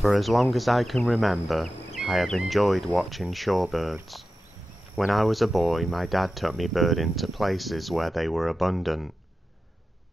For as long as I can remember, I have enjoyed watching shorebirds. When I was a boy, my dad took me birding to places where they were abundant.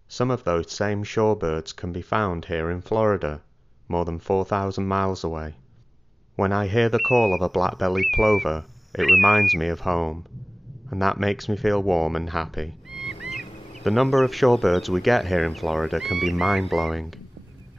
Some of those same shorebirds can be found here in Florida, more than 4,000 miles away. When I hear the call of a black-bellied plover, it reminds me of home, and that makes me feel warm and happy. The number of shorebirds we get here in Florida can be mind-blowing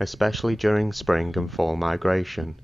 especially during spring and fall migration.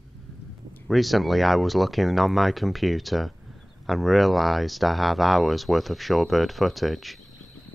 Recently I was looking on my computer and realized I have hours worth of shorebird footage.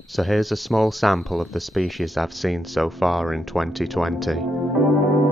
So here's a small sample of the species I've seen so far in 2020.